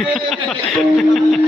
Yeah.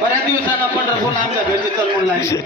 बऱ्याच दिवसांना पंढरपूर आमच्या घरचे चलवून लागले.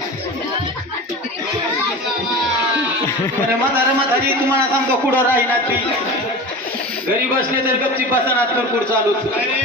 अरे म्हातारा म्हातारी तुम्हाला सांगतो कुठं राहीना ती. घरी बसले तर गपची बसनात करकूड चालू. अरे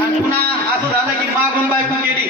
आणि पुन्हा असं झालं की मागून बायकून गेली.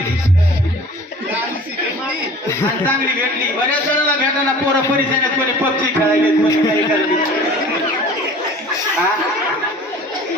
आणि चांगली भेटली. बऱ्याच जणांना भेटायला पोरं परिसरात कोणी पबजी खेळायले कोणी काही करायले.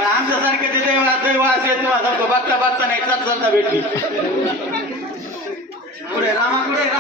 आमच्यासारखे ते दैवा दैवा असे तुम्हाला सांगतो बघता बघता नाही चाल चालता भेटली. पुढे रामा पुढे रा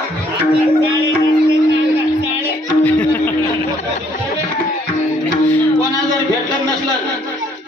कोणाला जर भेटलं नसलं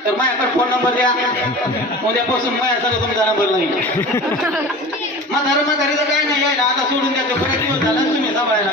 तर माझ्याकडे फोन नंबर द्या. उद्यापासून माझ्या सगळं तुमचा नंबर नाही. हा धर्म तरीचं काय नाही यायला. आता सोडून द्यायचं बरेच दिवस झाला तुम्ही सांभाळायला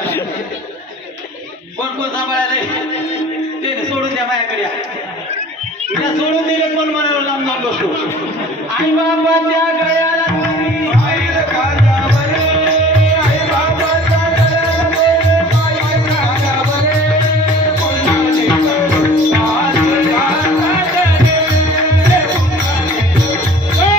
कोण कोण सांभाळायला ते सोडून द्या माझ्याकडे सोडून दिले कोण म्हणाला लांब लांब बसतो आई बाबाच्या गळ्याला